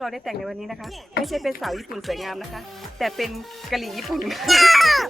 เราได้แต่งในวันนี้นะคะ ไม่ใช่เป็นสาวญี่ปุ่นสวยงามนะคะ แต่เป็นกะหรี่ญี่ปุ่นค่ะ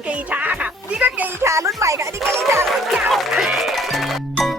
เกอิชาค่ะ นี่ก็เกอิชารุ่นใหม่ค่ะนี่เกอิชารุ่นเก่า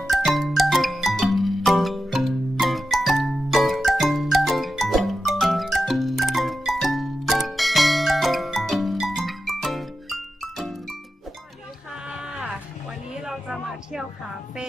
จะมาเที่ยวคาเฟ่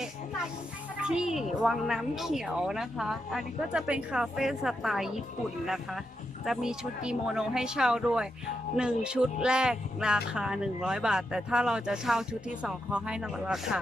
ที่วังน้ำเขียวนะคะ อันนี้ก็จะเป็นคาเฟ่สไตล์ญี่ปุ่นนะคะ จะมีชุดกิโมโนให้เช่าด้วย 1 ชุดแรกราคา 100 บาท แต่ถ้าเราจะเช่าชุดที่ 2 เขาให้เราราคา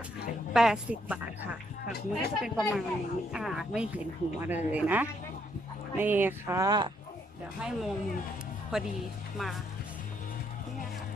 80 บาทค่ะแบบนี้ก็จะเป็นประมาณนี้อ่าไม่เห็นหัวเลยนะ นี่ค่ะ เดี๋ยวให้มุมพอดีมาเนี่ยค่ะ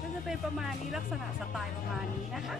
ก็จะเป็นประมาณนี้ลักษณะสไตล์ประมาณนี้นะคะ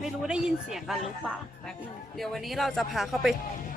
ไม่รู้ได้ยินเสียงกันหรือเปล่าแป๊บนึงเดี๋ยววันนี้เราจะพาเข้าไป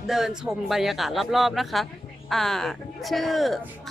เดินชมบรรยากาศรอบๆนะคะ อ่า ชื่อ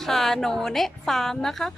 คาโนเนะฟาร์มนะคะ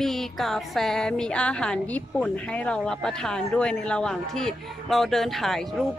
มีกาแฟ มีอาหารญี่ปุ่นให้เรารับประทานด้วยในระหว่างที่เราเดินถ่ายรูป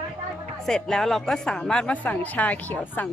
เสร็จแล้วเราก็สามารถมาสั่งชาเขียวสั่ง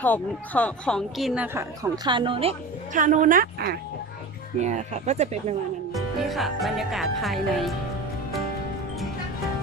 ของของของกินนะคะของคาโนเนะคาโนนะอะเนี่ยค่ะก็จะเป็นประมาณนั้นนี่ค่ะ บรรยากาศภายใน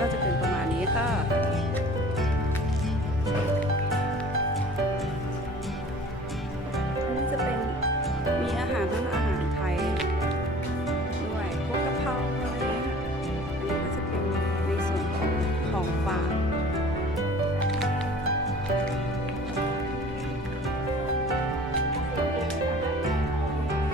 ก็จะเป็นประมาณนี้ค่ะ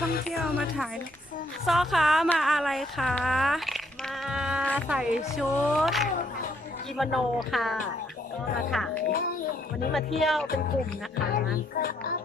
ท่องเที่ยวมาถ่ายซอคะมาอะไรคะ มาใส่ชุดกิโมโนค่ะก็มาถ่าย วันนี้มาเที่ยวเป็นกลุ่มนะคะ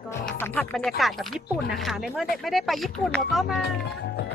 ก็สัมผัสบรรยากาศแบบญี่ปุ่นนะคะ ในเมื่อไม่ได้ไปญี่ปุ่นแล้วก็มา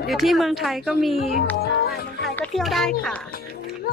อยู่ที่เมืองไทยก็มีใช่เมืองไทยก็เที่ยวได้ค่ะ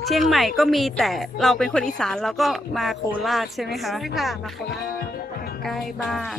เชียงใหม่ก็มีแต่เราเป็นคนอีสานเราก็มาโคราชใช่ไหมคะใช่ค่ะมาโคราชใกล้บ้าน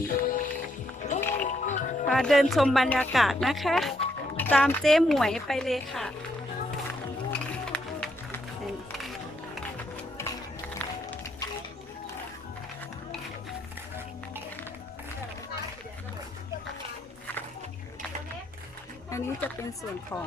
พาเดินชมบรรยากาศนะคะ ตามเจ๊หมวยไปเลยค่ะ อันนี้จะเป็นส่วนของ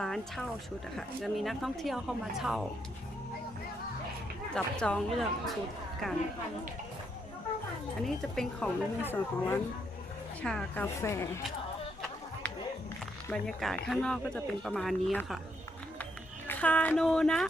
ร้านเช่าชุดอะค่ะ จะมีนักท่องเที่ยวเข้ามาเช่า จับจองเลือกชุดกัน อันนี้จะเป็นของในส่วนของร้าน ชากาแฟ บรรยากาศข้างนอกก็จะเป็นประมาณนี้อะค่ะ คาโนนะ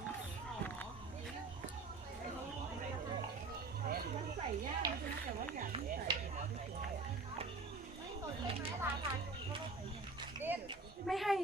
ไม่ให้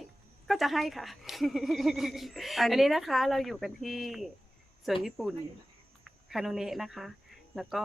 ก็จะให้ค่ะ อันอันนี้นี้นะคะเราอยู่กันที่สวนญี่ปุ่น คาโนเนะนะคะ แล้วก็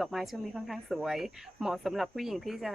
ดอกไม้ช่วงนี้ค่อนข้างสวย เหมาะสำหรับผู้หญิงที่จะ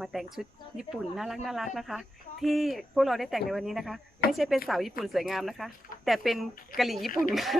มาแต่งชุดญี่ปุ่นน่ารักน่ารักนะคะ ที่พวกเราได้แต่งในวันนี้นะคะ ไม่ใช่เป็นสาวญี่ปุ่นสวยงามนะคะ แต่เป็นกะหรี่ญี่ปุ่นค่ะ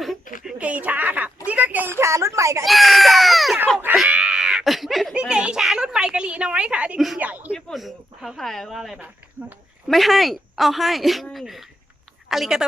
เกอิชาค่ะ นี่ก็เกอิชารุ่นใหม่ค่ะนี่เกอิชารุ่นเก่าค่ะนี่เกอิชารุ่นใหม่กะหรี่น้อยค่ะนี่คือใหญ่ญี่ปุ่นเขาขายว่าอะไรนะไม่ให้เอาให้อาริกาโต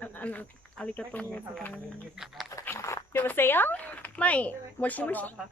อันอันอาริกาโตเดี๋ยวมาเซียไม่โมชิโมชิค่ะ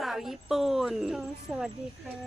สาวญี่ปุ่น สวัสดีค่ะ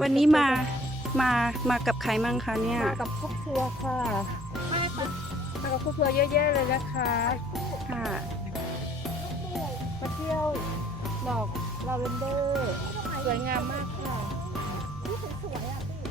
วันนี้มา มา มากับใครมั่งคะเนี่ย มากับครอบครัวค่ะ มากับครอบครัวเยอะแยะเลยนะคะ ค่ะ มาเที่ยวดอกลาเวนเดอร์ สวยงามมากค่ะ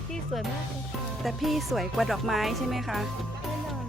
ที่สวยมากเลยค่ะ แต่พี่สวยกว่าดอกไม้ใช่ไหมคะแน่นอน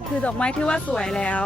คือดอกไม้ที่ว่าสวยแล้ว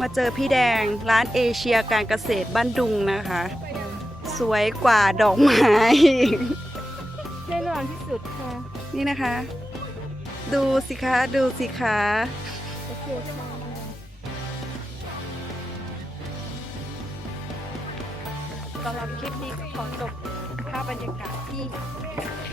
มาเจอพี่แดงร้านเอเชียการเกษตรบ้านดุงนะคะ สวยกว่าดอกไม้อีกแน่นอนที่สุดค่ะ นี่นะคะ ดูสิคะ ดูสิคะโอเคค่ะสำหรับคลิปนี้ก็ขอจบภาพบรรยากาศที่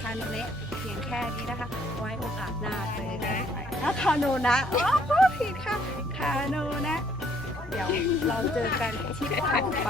คาโนเนะเพียงแค่นี้นะคะ ไว้โอกาสหน้าเจอกัน นะคาโนนะอ๋อพูดผิดค่ะคาโนนะ เดี๋ยวเราเจอกันที่ถัดไป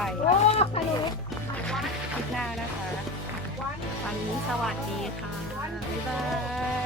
คลิปหน้านะคะ วันนี้สวัสดีค่ะ บ๊ายบาย